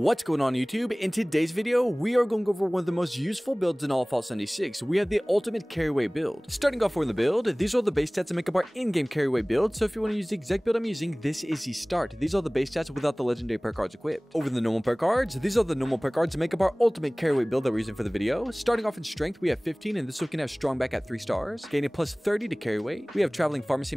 What's going on YouTube? In today's video, we are going over one of the most useful builds in all of Fallout 76. We have the ultimate carry weight build. Starting off with the build, these are the base stats that make up our in-game carry weight build, so if you want to use the exact build I'm using, this is the start. These are the base stats without the legendary perk cards equipped. Over the normal perk cards, these are the normal perk cards that make up our ultimate carry weight build that we're using for the video. Starting off in strength, we have 15, and this one can have strong back at 3 stars, gaining plus 30 to carry weight. We have traveling pharmacy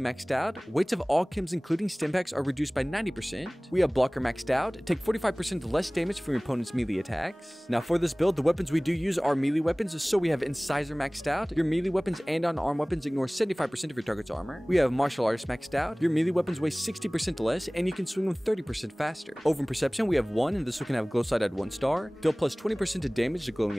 maxed out. Weights of all chems including stimpaks are reduced by 90%. We have blocker maxed out. Take 45% less damage from your opponent's melee attacks. Now for this build, the weapons we do use are melee weapons, so we have Incisor maxed out. Your melee weapons and unarmed weapons ignore 75% of your target's armor. We have Martial Artist maxed out. Your melee weapons weigh 60% less, and you can swing them 30% faster. Over in Perception, we have 1, and this one can have Glow Sight at 1 star. Deal plus 20% of damage to glowing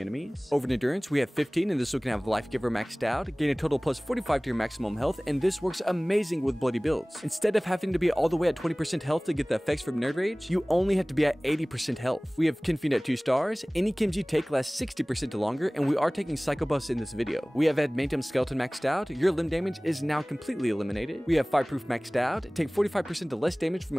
enemies. Over in Endurance, we have 15, and this one can have Life Giver maxed out. Gain a total plus 45 to your maximum health, and this works amazing with bloody builds. Instead of having to be all the way at 20% health to get the effects from Nerd Rage, you only have to be at 80% health. We have Chem Fiend at 2 stars, any you take lasts 60% to longer, and we are taking Psycho Buffs in this video. We have Adamantium Skeleton maxed out, your limb damage is now completely eliminated. We have Fireproof maxed out, take 45% less damage from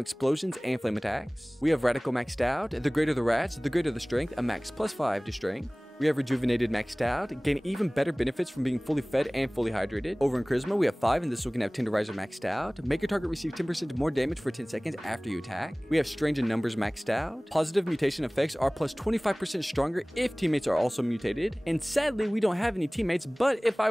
explosions and flame attacks. We have Radicool maxed out, the greater the rats, the greater the strength, a max plus 5 to strength. We have Rejuvenated maxed out, gain even better benefits from being fully fed and fully hydrated. Over in Charisma, we have 5, and this one can have Tenderizer maxed out. Make your target receive 10% more damage for 10 seconds after you attack. We have Strange in Numbers maxed out. Positive mutation effects are plus 25% stronger if teammates are also mutated. And sadly, we don't have any teammates, but if I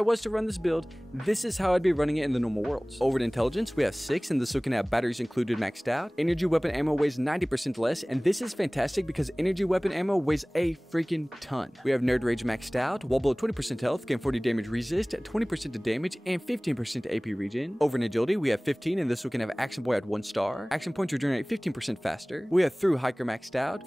was to run this build, this is how I'd be running it in the normal worlds. Over in Intelligence, we have 6, and this one can have batteries included maxed out. Energy weapon ammo weighs 90% less, and this is fantastic because energy weapon ammo weighs a freaking ton. We have Nerd Rage maxed out, below 20% health, gain 40 damage resist, 20% to damage, and 15% to AP regen. Over in Agility, we have 15, and this we can have Action Boy at 1 star. Action points regenerate 15% faster. We have Thru-Hiker maxed out.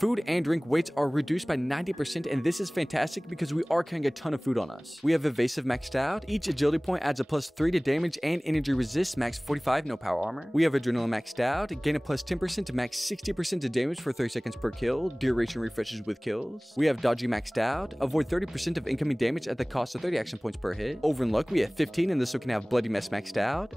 Food and drink weights are reduced by 90%, and this is fantastic because we are carrying a ton of food on us. We have Evasive maxed out. Each Agility point adds a plus 3 to damage and energy resist, max 45, no power armor. We have Adrenaline maxed out. Gain a plus 10% to max 60% to damage for 30 seconds per kill. Duration refreshes with kills. We have Dodgy maxed out. Avoid 30% of incoming damage at the cost of 30 action points per hit. Over in luck, we have 15, and this one can have Bloody Mess maxed out.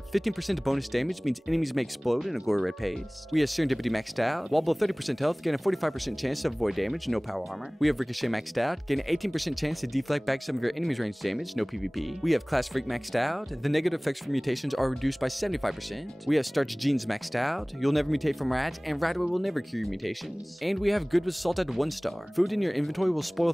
15% bonus damage means enemies may explode in a glory red paste. We have Serendipity maxed out. While below 30% health, gain a 45% chance to avoid damage, no power armor. We have Ricochet maxed out. Gain an 18% chance to deflect back some of your enemy's range damage, no PvP. We have Class Freak maxed out. The negative effects from mutations are reduced by 75%. We have Starched Genes maxed out. You'll never mutate from rats, and Radaway will never cure your mutations. And we have Good with Salt at 1 star. Food in your inventory will spoil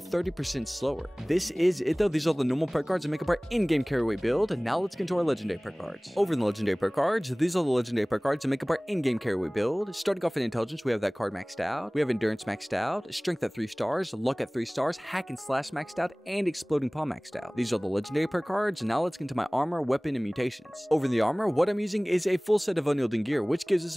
30% slower. This is it though. These are the normal perk cards that make up our in-game carry weight build. And now let's get into our legendary perk cards. Over in the legendary perk cards, these are the legendary perk cards that make up our in-game carry weight build. Starting off in intelligence, we have that card maxed out. We have endurance maxed out, strength at 3 stars, luck at 3 stars, hack and slash maxed out, and exploding palm maxed out. These are the legendary perk cards. Now let's get into my armor, weapon, and mutations. Over in the armor, what I'm using is a full set of unyielding gear, which gives us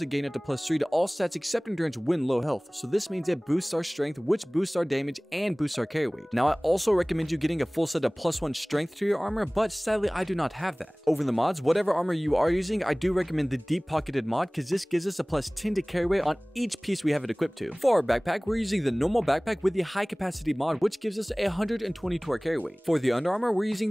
a gain up to plus 3 to all stats except endurance when low health. So this means it boosts our strength, which boosts our damage and boosts our carry weight. Now also recommend you getting a full set of plus 1 strength to your armor, but sadly I do not have that. Over the mods, whatever armor you are using, I do recommend the deep pocketed mod because this gives us a plus 10 to carry weight on each piece we have it equipped to. For our backpack, we're using the normal backpack with the high capacity mod, which gives us a 120 to our carry weight. For the Under Armour, we're using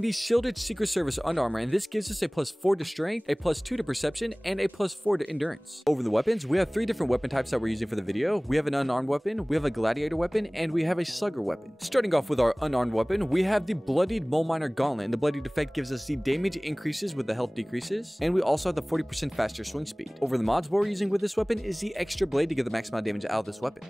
the shielded Secret Service Under Armour, and this gives us a plus 4 to strength, a plus 2 to perception, and a plus 4 to endurance. Over the weapons, we have three different weapon types that we're using for the video. We have an unarmed weapon, we have a gladiator weapon, and we have a slugger weapon. Starting off with our unarmed weapon, we have the bloodied mole miner gauntlet, and the bloodied effect gives us the damage increases with the health decreases, and we also have the 40% faster swing speed. Over the mods, what we're using with this weapon is the extra blade to get the maximum damage out of this weapon.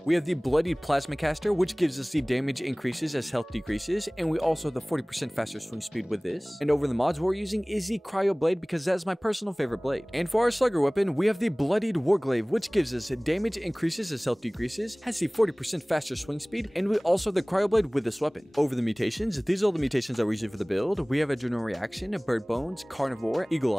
We have the bloodied plasma caster, which gives us the damage increases as health decreases, and we also have the 40% faster swing speed with this. And over the mods, what we're using is the cryo blade because that's my personal favorite blade. And for our slugger weapon, we have the bloodied warglaive, which gives us damage increases as health decreases, has the 40% faster swing speed, and we also have the cryo blade with this weapon. Over the mutations, these are all the mutations that we're using for the build. We have adrenal reaction, bird bones, carnivore, eagle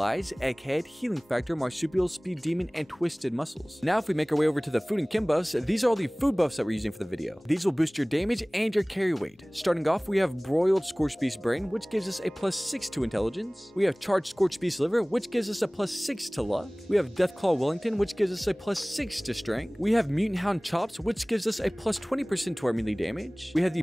eyes, egghead, healing factor, marsupial, speed demon, and twisted muscles. Now if we make our way over to the food and chem buffs, these are all the food buffs that we're using for the video. These will boost your damage and your carry weight. Starting off, we have broiled scorched beast brain, which gives us a plus 6 to intelligence. We have charged scorched beast liver, which gives us a plus 6 to luck. We have deathclaw wellington, which gives us a plus 6 to strength. We have mutant hound chops, which gives us a plus 20% to our melee damage. We have the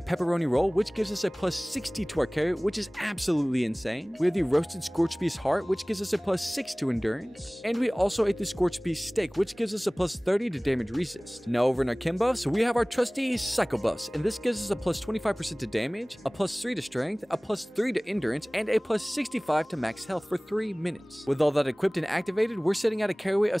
pepperoni roll, which gives us a plus 60 to our carry, which is absolutely insane. We have the Roasted Scorch Beast Heart, which gives us a plus 6 to endurance. And we also ate the Scorch Beast Steak, which gives us a plus 30 to damage resist. Now over in our Chem buffs, we have our trusty Psycho buffs, and this gives us a plus 25% to damage, a plus 3 to strength, a plus 3 to endurance, and a plus 65 to max health for 3 minutes. With all that equipped and activated, we're sitting at a carry weight of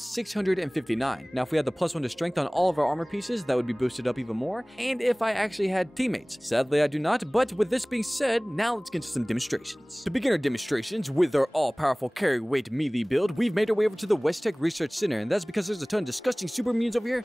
659. Now if we had the plus 1 to strength on all of our armor pieces, that would be boosted up even more, and if I actually had teammates. Sadly, I do not, but with this being said, now let's get into some demonstrations. To begin our demonstrations with our all-powerful carry weight melee build, we've made our way over to the West Tek Research Center, and that's because there's a ton of disgusting super mutants over here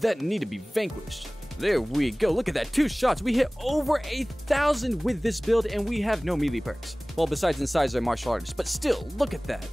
that need to be vanquished. There we go. Look at that. Two shots. We hit over a thousand with this build, and we have no melee perks. Well, besides inside our martial artist, but still, look at that.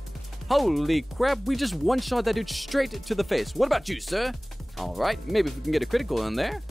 Holy crap, we just one-shot that dude straight to the face. What about you, sir? All right, maybe if we can get a critical in there.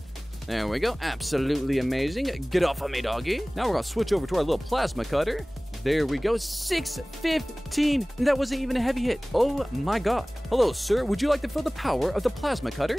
There we go. Absolutely amazing. Get off of me, doggy. Now we're going to switch over to our little plasma cutter. There we go. 615. And that wasn't even a heavy hit. Oh my god. Hello, sir. Would you like to feel the power of the plasma cutter?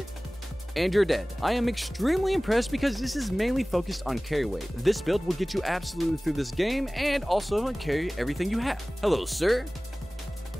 and you're dead. I am extremely impressed because this is mainly focused on carry weight. This build will get you absolutely through this game and also carry everything you have. Hello, sir.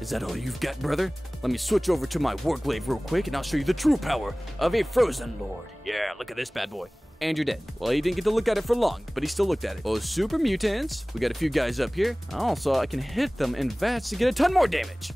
Is that all you've got, brother? Let me switch over to my Warglaive real quick and I'll show you the true power of a Frozen Lord. Yeah, look at this bad boy. And you're dead. Well, he didn't get to look at it for long, but he still looked at it. Oh, super mutants. We got a few guys up here. Also, I can hit them in VATS to get a ton more damage.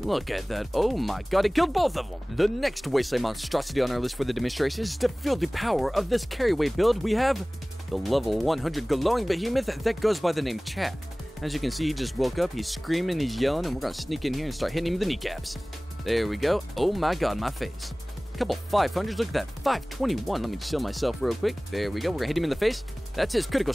Look at that. Oh my god, it killed both of them. The next Wasteland monstrosity on our list for the demonstration is to feel the power of this carry weight build. We have the level 100 glowing behemoth that goes by the name Chad. As you can see, he just woke up, he's screaming, he's yelling, and we're gonna sneak in here and start hitting him with the kneecaps. There we go. Oh my god, my face. A couple 500s, look at that, 521. Let me chill myself real quick. There we go, we're gonna hit him in the face. That's his critical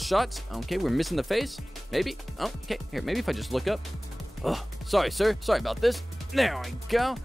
shots. Okay, we're missing the face. Maybe. Oh, okay, here, maybe if I just look up. Oh, sorry, sir. Sorry about this. There we go.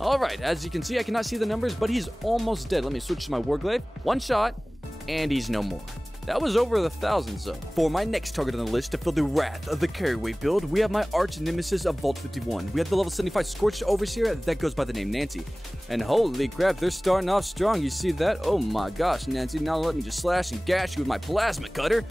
All right, as you can see, I cannot see the numbers, but he's almost dead. Let me switch to my Warglaive. One shot, and he's no more. That was over the thousands though. For my next target on the list to feel the wrath of the carryweight build, we have my arch nemesis of Vault 51. We have the level 75 Scorched Overseer that goes by the name Nancy. And holy crap, they're starting off strong. You see that? Oh my gosh, Nancy, now let me just slash and gash you with my plasma cutter.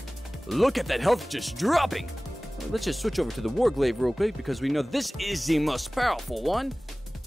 Look at that health just dropping. Let's just switch over to the Warglaive real quick because we know this is the most powerful one.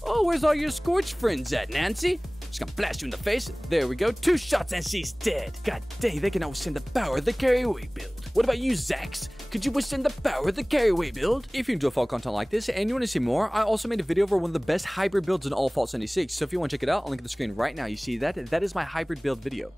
Oh, where's all your Scorch friends at, Nancy? Just gonna blast you in the face. There we go. Two shots and she's dead. God dang, they can withstand the power of the carryweight build. What about you, Zax? Could you withstand the power of the carryweight build? If you enjoy fall content like this and you want to see more, I also made a video over one of the best hybrid builds in all Fallout 76. So if you want to check it out, I'll link in the screen right now. You see that? That is my hybrid build video.